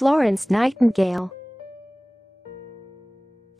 Florence Nightingale.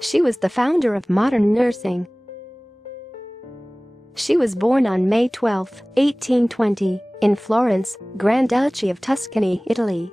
She was the founder of modern nursing. She was born on May 12, 1820, in Florence, Grand Duchy of Tuscany, Italy.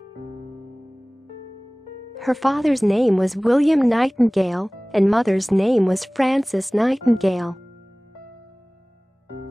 Her father's name was William Nightingale and mother's name was Frances Nightingale.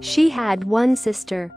She had one sister.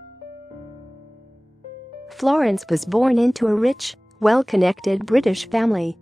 Florence was born into a rich, well-connected British family.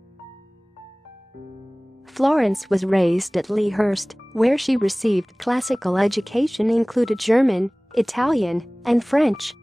Florence was raised at Lea Hurst, where she received classical education included German, Italian, and French.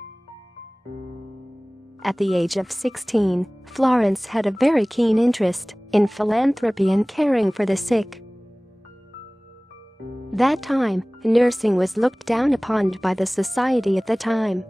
At the age of 16, Florence had a very keen interest in philanthropy and caring for the sick. That time, nursing was looked down upon by the society at the time.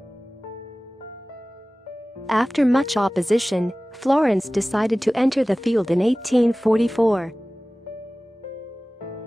After much opposition, Florence decided to enter the field in 1844.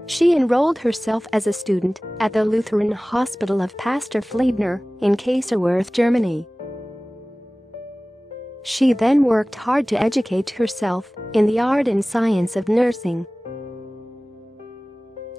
She enrolled herself as a student at the Lutheran Hospital of Pastor Fliedner in Kaiserwerth, Germany. She then worked hard to educate herself in the art and science of nursing.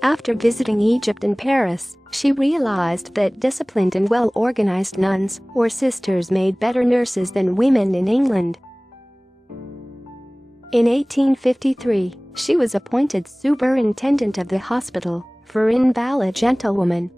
After visiting Egypt and Paris, she realized that disciplined and well-organized nuns or sisters made better nurses than women in England. In 1853, she was appointed superintendent of the hospital for invalid gentlewomen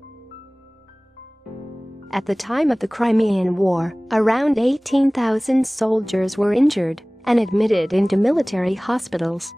at the time of the Crimean War, around 18,000 soldiers were injured and admitted into military hospitals.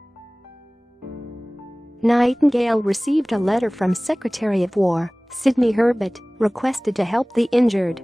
Nightingale received a letter from Secretary of War, Sidney Herbert, requested to help the injured.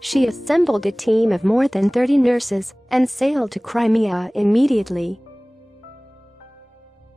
She assembled a team of more than 30 nurses and sailed to Crimea immediately.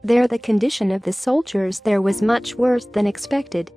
There the condition of the soldiers there was much worse than expected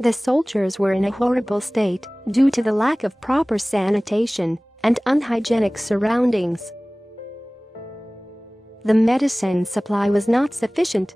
the soldiers were in a horrible state due to the lack of proper sanitation and unhygienic surroundings. The medicine supply was not sufficient.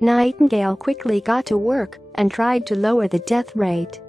Nightingale quickly got to work and tried to lower the death rate.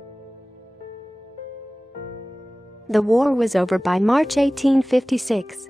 The war was over by March 1856.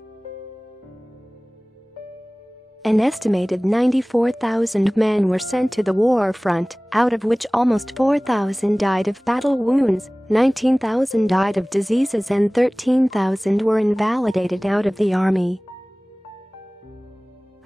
An estimated 94,000 men were sent to the war front, out of which almost 4,000 died of battle wounds, 19,000 died of diseases and 13,000 were invalidated out of the army.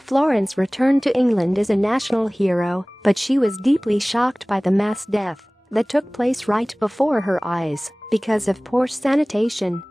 Florence returned to England as a national hero, but she was deeply shocked by the mass death that took place right before her eyes because of poor sanitation.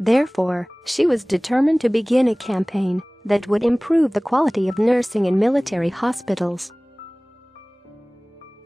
Therefore, she was determined to begin a campaign that would improve the quality of nursing in military hospitals.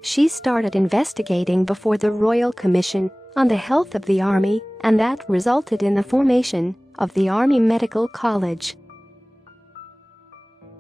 She started investigating before the Royal Commission on the health of the Army and that resulted in the formation of the Army Medical College.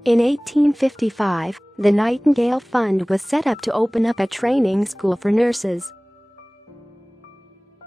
In 1855, the Nightingale Fund was set up to open up a training school for nurses.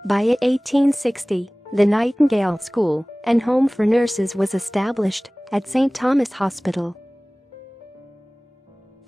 By 1860, the Nightingale School and Home for Nurses was established at St. Thomas Hospital.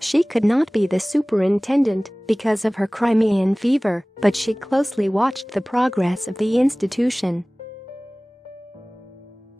She could not be the superintendent because of her Crimean fever, but she closely watched the progress of the institution.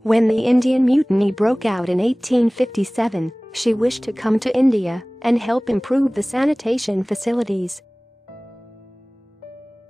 When the Indian Mutiny broke out in 1857, she wished to come to India and help improve the sanitation facilities.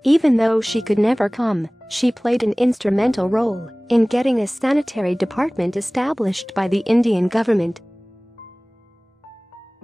Even though she could never come, she played an instrumental role in getting a sanitary department established by the Indian government.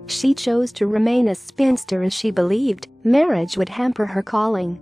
She chose to remain a spinster as she believed marriage would hamper her calling.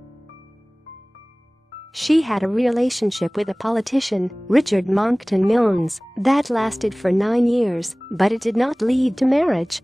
She had a relationship with a politician, Richard Monckton Milnes, that lasted for nine years, but it did not lead to marriage.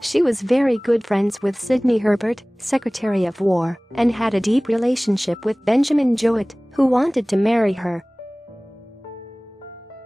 She was very good friends with Sidney Herbert, Secretary of War, and had a deep relationship with Benjamin Jowett, who wanted to marry her.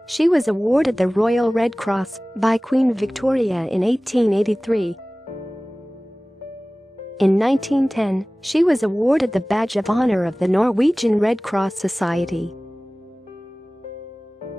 She was awarded the Royal Red Cross by Queen Victoria in 1883. In 1910, she was awarded the Badge of Honor of the Norwegian Red Cross Society.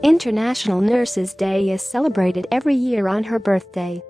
International Nurses Day is celebrated every year on her birthday.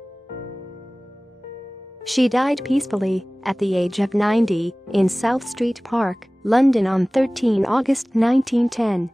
She died peacefully, at the age of 90, in South Street Park, London on 13 August 1910.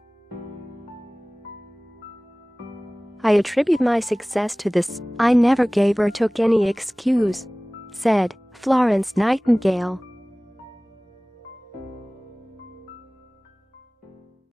I attribute my success to this, I never gave or took any excuse. Said Florence Nightingale.